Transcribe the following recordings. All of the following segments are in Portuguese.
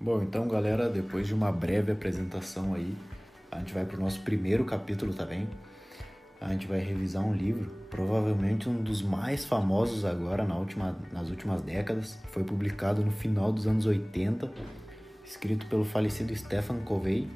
Bom, então galera, depois de uma breve apresentação aí, a gente vai para o nosso primeiro capítulo também. A gente vai revisar um livro, provavelmente um dos mais famosos agora na última, nas últimas décadas. Foi publicado no final dos anos 80, escrito pelo falecido Stephen Covey.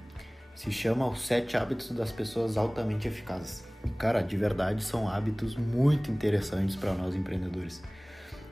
Se chama Os Sete Hábitos das Pessoas Altamente Eficazes. Cara, de verdade são hábitos muito interessantes para nós empreendedores.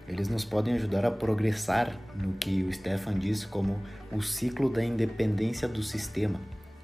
Eles nos podem ajudar a progressar no que o Stefan disse como o ciclo da independência do sistema.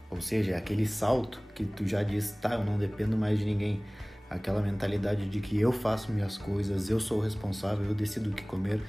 Ou seja, é aquele salto que tu já disse, tá, eu não dependo mais de ninguém. Aquela mentalidade de que eu faço minhas coisas, eu sou responsável, eu decido o que comer,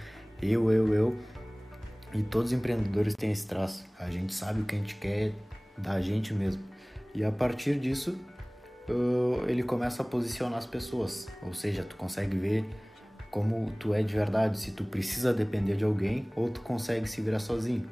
eu, eu, eu. E todos os empreendedores têm esse traço. A gente sabe o que a gente quer da gente mesmo. E a partir disso, ele começa a posicionar as pessoas. Ou seja, tu consegue ver como tu é de verdade, se tu precisa depender de alguém ou tu consegue se virar sozinho,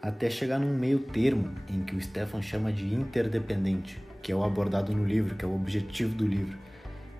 até chegar num meio termo em que o Stefan chama de interdependente, que é o abordado no livro, que é o objetivo do livro,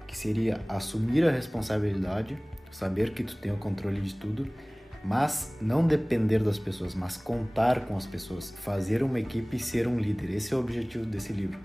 que seria assumir a responsabilidade, saber que tu tem o controle de tudo, mas não depender das pessoas, mas contar com as pessoas, fazer uma equipe e ser um líder. Esse é o objetivo desse livro.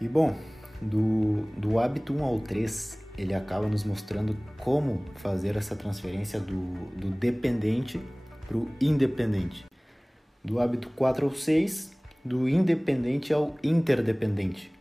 E bom, do, do hábito 1 ao 3, ele acaba nos mostrando como fazer essa transferência do, do dependente para o independente. Do hábito 4 ao 6, do independente ao interdependente.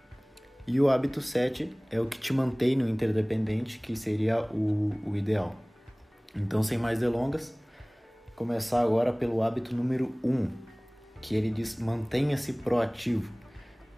E o hábito 7 é o que te mantém no interdependente, que seria o, o ideal. Então, sem mais delongas, começar agora pelo hábito número 1, que ele diz mantenha-se proativo.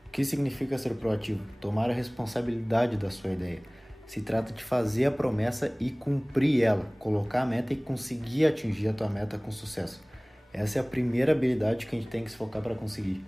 O que significa ser proativo? Tomar a responsabilidade da sua ideia se trata de fazer a promessa e cumprir ela, colocar a meta e conseguir atingir a tua meta com sucesso. Essa é a primeira habilidade que a gente tem que se focar para conseguir.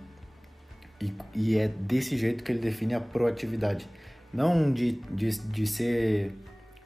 E, e, é desse jeito que ele define a proatividade. Não de, de, de, ser,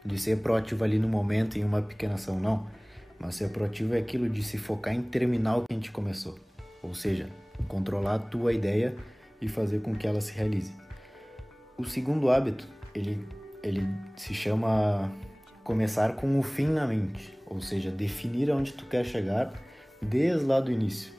de ser proativo ali no momento em uma pequena ação, não. Mas ser proativo é aquilo de se focar em terminar o que a gente começou. Ou seja, controlar a tua ideia e fazer com que ela se realize. O segundo hábito, ele ele se chama começar com o fim na mente, ou seja, definir aonde tu quer chegar desde lá do início.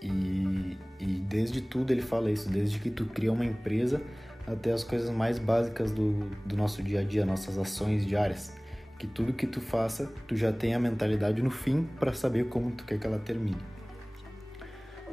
E, e desde tudo ele fala isso, desde que tu cria uma empresa até as coisas mais básicas do, do nosso dia a dia, nossas ações diárias. Que tudo que tu faça, tu já tem a mentalidade no fim para saber como tu quer que ela termine.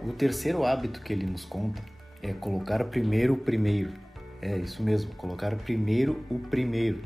O terceiro hábito que ele nos conta é colocar primeiro o primeiro. É isso mesmo, colocar primeiro o primeiro.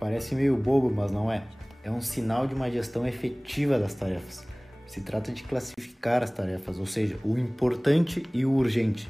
Parece meio bobo, mas não é. É um sinal de uma gestão efetiva das tarefas. Se trata de classificar as tarefas, ou seja, o importante e o urgente.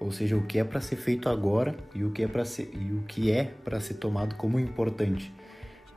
Ou seja, o que é para ser feito agora e o que é para ser e o que é para ser tomado como importante.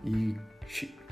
E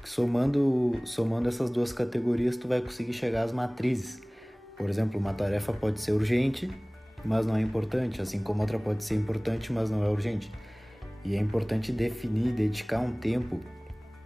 somando somando essas duas categorias, tu vai conseguir chegar às matrizes. Por exemplo, uma tarefa pode ser urgente mas não é importante, assim como outra pode ser importante, mas não é urgente. E é importante definir, dedicar um tempo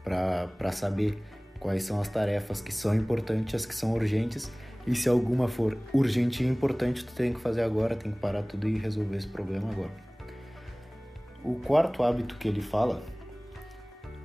para saber quais são as tarefas que são importantes, as que são urgentes, e se alguma for urgente e importante, tu tem que fazer agora, tem que parar tudo e resolver esse problema agora. O quarto hábito que ele fala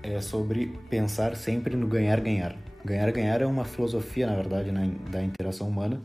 é sobre pensar sempre no ganhar-ganhar. Ganhar-ganhar é uma filosofia, na verdade, na, da interação humana,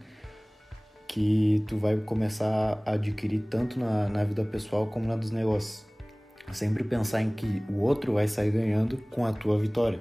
que tu vai começar a adquirir tanto na, na vida pessoal como na dos negócios. Sempre pensar em que o outro vai sair ganhando com a tua vitória,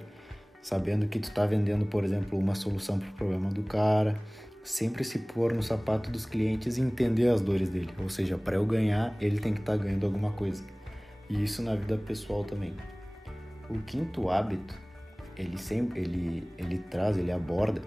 sabendo que tu está vendendo, por exemplo, uma solução para o problema do cara, sempre se pôr no sapato dos clientes e entender as dores dele. Ou seja, para eu ganhar, ele tem que estar tá ganhando alguma coisa. E isso na vida pessoal também. O quinto hábito, ele sempre ele ele traz, ele aborda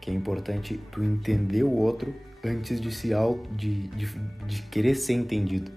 que é importante tu entender o outro antes de se de, de, de querer ser entendido.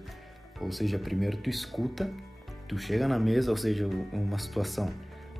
Ou seja, primeiro tu escuta, tu chega na mesa, ou seja, uma situação,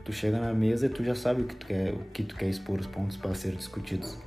tu chega na mesa e tu já sabe o que tu quer, o que tu quer expor os pontos para ser discutidos.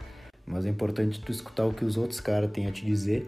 Mas é importante tu escutar o que os outros caras têm a te dizer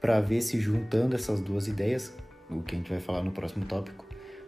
para ver se juntando essas duas ideias, o que a gente vai falar no próximo tópico,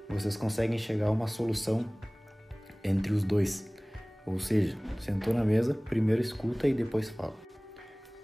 vocês conseguem chegar a uma solução entre os dois. Ou seja, sentou na mesa, primeiro escuta e depois fala.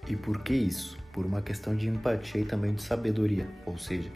E por que isso? Por uma questão de empatia e também de sabedoria. Ou seja,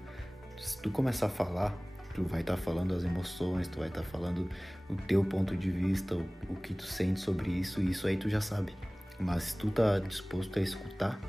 se tu começar a falar, tu vai estar tá falando as emoções, tu vai estar tá falando o teu ponto de vista, o, o, que tu sente sobre isso, e isso aí tu já sabe. Mas se tu tá disposto a escutar,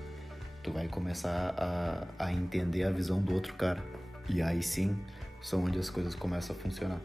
tu vai começar a, a entender a visão do outro cara. E aí sim, são onde as coisas começam a funcionar.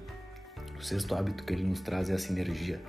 O sexto hábito que ele nos traz é a sinergia.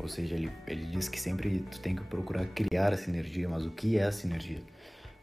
Ou seja, ele, ele diz que sempre tu tem que procurar criar a sinergia, mas o que é a sinergia?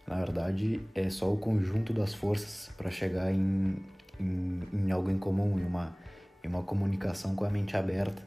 Na verdade, é só o conjunto das forças para chegar em, em, em, algo em comum, em uma, em uma comunicação com a mente aberta,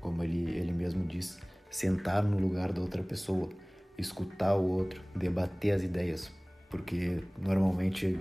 como ele, ele mesmo diz, sentar no lugar da outra pessoa, escutar o outro, debater as ideias, porque normalmente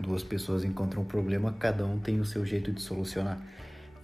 duas pessoas encontram um problema, cada um tem o seu jeito de solucionar.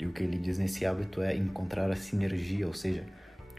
E o que ele diz nesse hábito é encontrar a sinergia, ou seja,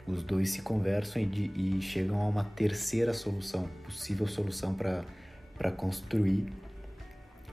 os dois se conversam e, de, e chegam a uma terceira solução, possível solução para construir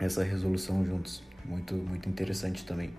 essa resolução juntos. Muito, muito interessante também.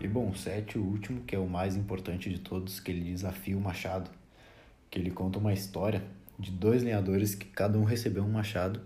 E bom, sete, o último, que é o mais importante de todos, que ele desafia o machado, que ele conta uma história de dois lenhadores que cada um recebeu um machado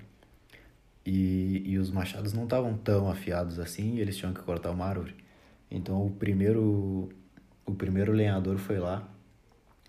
e, e os machados não estavam tão afiados assim e eles tinham que cortar uma árvore. Então o primeiro, o primeiro lenhador foi lá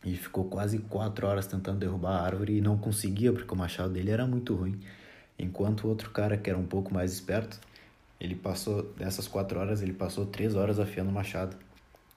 e ficou quase quatro horas tentando derrubar a árvore e não conseguia porque o machado dele era muito ruim. Enquanto o outro cara, que era um pouco mais esperto, ele passou, dessas quatro horas, ele passou três horas afiando o machado.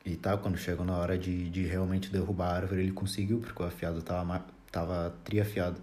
E tá, quando chegou na hora de, de realmente derrubar a árvore, ele conseguiu, porque o afiado tava, tava triafiado.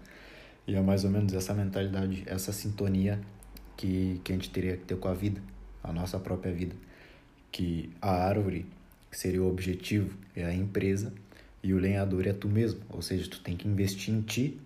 E é mais ou menos essa mentalidade, essa sintonia que, que a gente teria que ter com a vida, a nossa própria vida. Que a árvore seria o objetivo, é a empresa, e o lenhador é tu mesmo. Ou seja, tu tem que investir em ti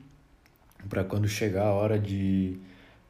para quando chegar a hora de,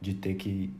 de ter que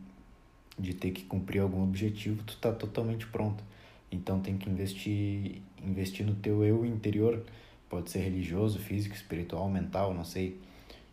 de ter que cumprir algum objetivo, tu tá totalmente pronto. Então tem que investir investir no teu eu interior, pode ser religioso, físico, espiritual, mental, não sei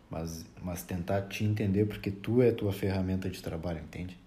mas, mas tentar te entender porque tu é a tua ferramenta de trabalho, entende?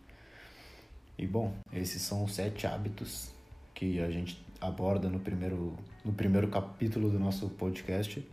E bom, esses são os sete hábitos que a gente aborda no primeiro, no primeiro capítulo do nosso podcast.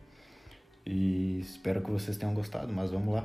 E espero que vocês tenham gostado, mas vamos lá.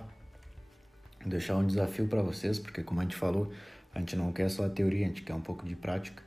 Vou deixar um desafio para vocês, porque como a gente falou, a gente não quer só a teoria, a gente quer um pouco de prática.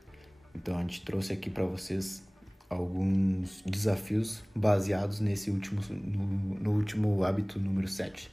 Então a gente trouxe aqui para vocês alguns desafios baseados nesse último no, no, último hábito número 7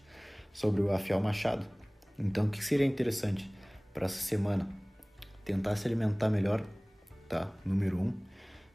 sobre o afiar o machado. Então, o que seria interessante para essa semana? Tentar se alimentar melhor, tá? Número 1. Um.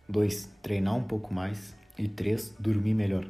2. Treinar um pouco mais. E 3. Dormir melhor.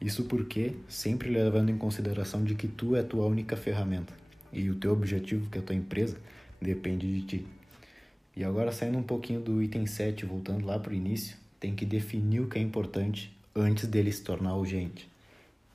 Isso porque sempre levando em consideração de que tu é a tua única ferramenta e o teu objetivo, que é a tua empresa, depende de ti. E agora saindo um pouquinho do item 7, voltando lá para o início, tem que definir o que é importante antes dele se tornar urgente.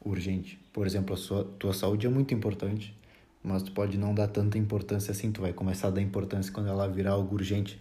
Urgente. Por exemplo, a sua tua saúde é muito importante, mas tu pode não dar tanta importância assim, tu vai começar a dar importância quando ela virar algo urgente.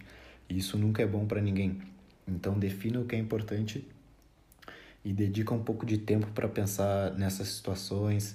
Isso nunca é bom para ninguém. Então defina o que é importante e dedica um pouco de tempo para pensar nessas situações,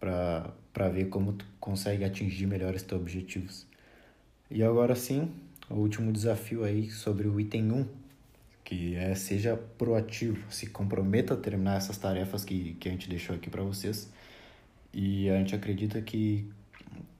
para ver como tu consegue atingir melhor os teus objetivos. E agora sim, o último desafio aí sobre o item 1, que é seja proativo, se comprometa a terminar essas tarefas que, que a gente deixou aqui para vocês. E a gente acredita que,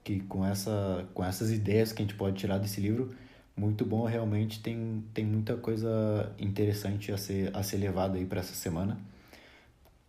que com, essa, com essas ideias que a gente pode tirar desse livro, muito bom, realmente tem, tem muita coisa interessante a ser, a ser levada aí para essa semana.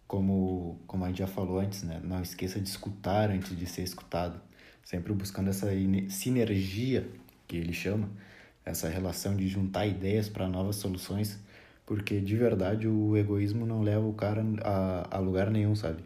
Como, como a gente já falou antes, né? não esqueça de escutar antes de ser escutado, sempre buscando essa sinergia que ele chama, essa relação de juntar ideias para novas soluções, porque de verdade o egoísmo não leva o cara a, a lugar nenhum, sabe?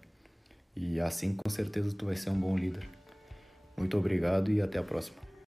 E assim com certeza tu vai ser um bom líder. Muito obrigado e até a próxima.